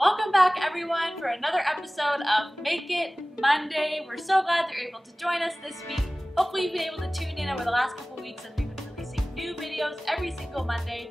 Welcome back, everyone, for another episode of Make It Monday. We're so glad that you're able to join us this week. Hopefully, you've been able to tune in over the last couple weeks as we've been releasing new videos every single Monday.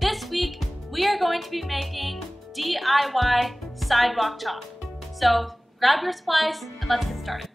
This week, we are going to be making DIY sidewalk chalk. So, grab your supplies and let's get started.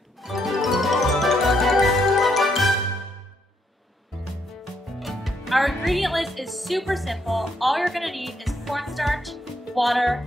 Our ingredient list is super simple. All you're gonna need is cornstarch, water,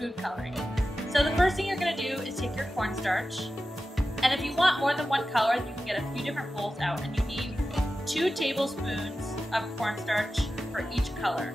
food coloring. So the first thing you're gonna do is take your cornstarch, and if you want more than one color, you can get a few different bowls out, and you need two tablespoons of cornstarch for each color.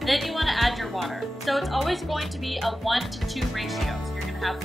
Then you wanna add your water. So it's always going to be a one to two ratio. So you're gonna have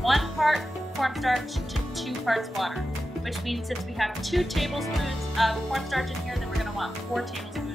one part cornstarch to two parts water, which means since we have two tablespoons of cornstarch in here, then we're gonna want four tablespoons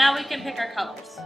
Now we can pick our colors.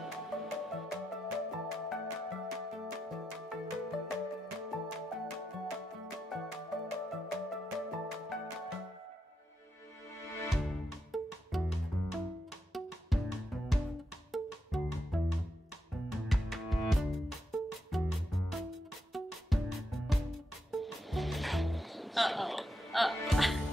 Uh-oh. Uh This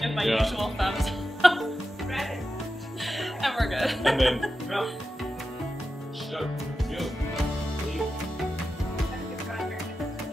And my Yeah. usual thumbs up. and we're good. And then.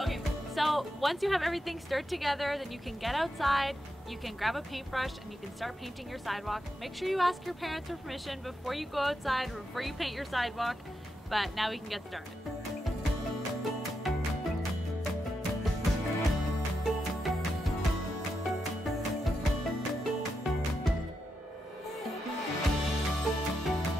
Okay, so once you have everything stirred together, then you can get outside, you can grab a paintbrush, and you can start painting your sidewalk. Make sure you ask your parents for permission before you go outside or before you paint your sidewalk, but now we can get started.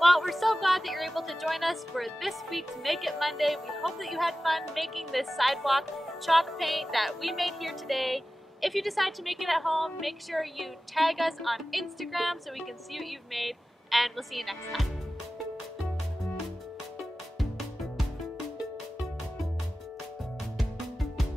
Well, we're so glad that you're able to join us for this week's Make It Monday. We hope that you had fun making this sidewalk chalk paint that we made here today. If you decide to make it at home, make sure you tag us on Instagram so we can see what you've made, and we'll see you next time.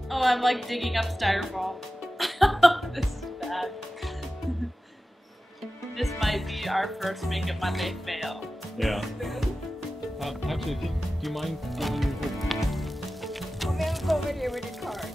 Oh, I'm like digging up styrofoam. This might be our first Make It Monday fail. Yeah. Uh, actually, do, do you mind going over? I'm gonna go over here with your card.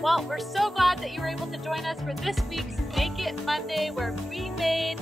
Well, we're so glad that you were able to join us for this week's Make It Monday where we made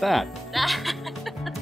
That. that.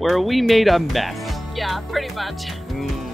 where we made a mess. Yeah, pretty much. Mm.